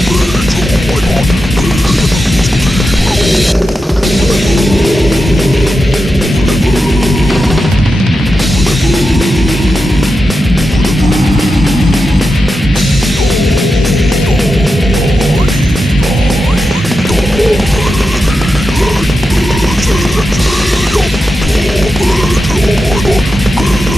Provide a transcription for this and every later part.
Don't be too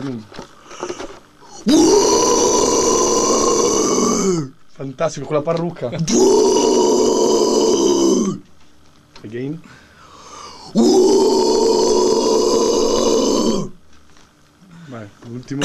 prima. Fantastico, con la parrucca. Again. Vai, l'ultimo.